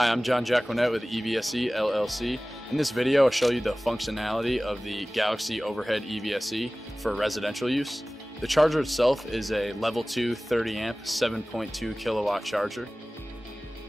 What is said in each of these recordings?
Hi, I'm John Jacquinette with EVSE LLC. In this video, I'll show you the functionality of the Galaxy Overhead EVSE for residential use. The charger itself is a level 2 30 amp 7.2 kilowatt charger.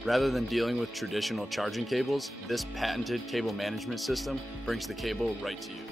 Rather than dealing with traditional charging cables, this patented cable management system brings the cable right to you.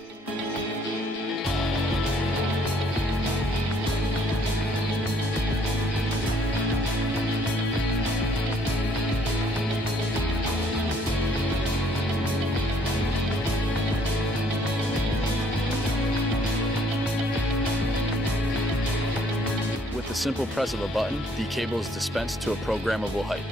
The simple press of a button, the cable is dispensed to a programmable height.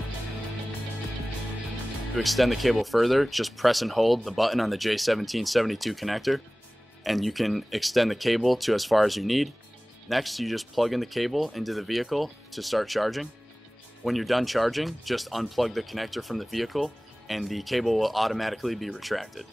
To extend the cable further, just press and hold the button on the J1772 connector and you can extend the cable to as far as you need. Next, you just plug in the cable into the vehicle to start charging. When you're done charging, just unplug the connector from the vehicle and the cable will automatically be retracted.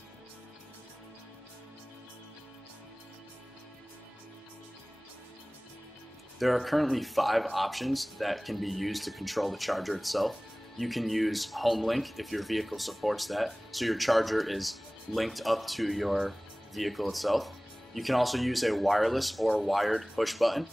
There are currently five options that can be used to control the charger itself. You can use HomeLink if your vehicle supports that, so your charger is linked up to your vehicle itself. You can also use a wireless or wired push button.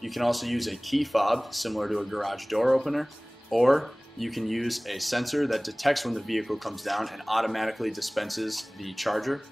You can also use a key fob similar to a garage door opener, or you can use a sensor that detects when the vehicle comes down and automatically dispenses the charger.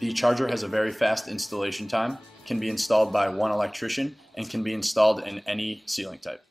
The charger has a very fast installation time, can be installed by one electrician, and can be installed in any ceiling type.